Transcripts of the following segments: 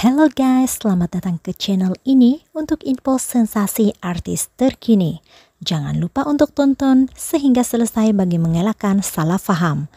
Hello guys, selamat datang ke channel ini untuk info sensasi artis terkini. Jangan lupa untuk tonton sehingga selesai bagi mengelakkan salah faham.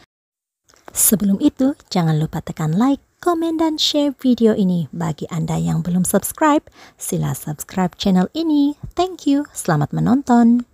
Sebelum itu, jangan lupa tekan like, komen, dan share video ini. Bagi Anda yang belum subscribe, sila subscribe channel ini. Thank you, selamat menonton.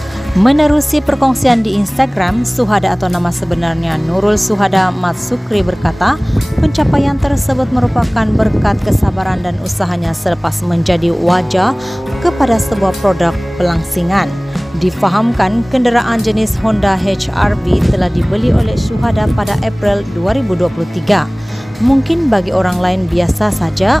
Menerusi perkongsian di Instagram, Suhada atau nama sebenarnya Nurul Suhada Matsukri berkata, pencapaian tersebut merupakan berkat kesabaran dan usahanya selepas menjadi wajah kepada sebuah produk pelangsingan. Difahamkan kenderaan jenis Honda HR-V telah dibeli oleh Suhada pada April 2023. Mungkin bagi orang lain biasa saja,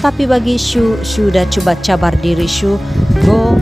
tapi bagi Shu, sudah coba cabar diri Shu, go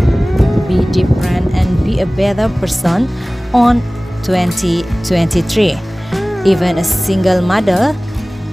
be different and be a better person on 2023. Even a single mother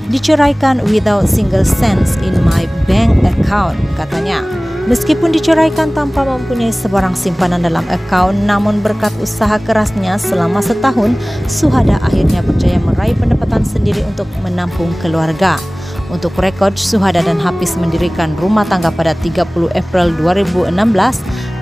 diceraikan without single cents in my bank account, katanya. Meskipun diceraikan tanpa mempunyai sebarang simpanan dalam akaun, namun berkat usaha kerasnya selama setahun, Suhada akhirnya berjaya meraih pendapatan sendiri untuk menampung keluarga. Untuk rekod, Suhada dan Hafiz mendirikan rumah tangga pada 30 April 2016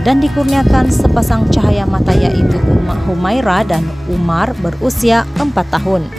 dan dikurniakan sepasang cahaya mata yaitu Umar Humaira dan Umar berusia 4 tahun.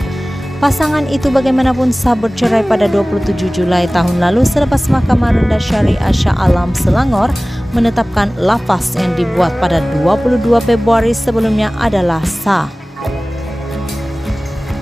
Pasangan itu bagaimanapun sah bercerai pada 27 Julai tahun lalu selepas Mahkamah Rendah Syariah Shah Alam Selangor menetapkan lafaz yang dibuat pada 22 Februari sebelumnya adalah sah.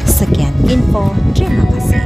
Sekian info, terima kasih.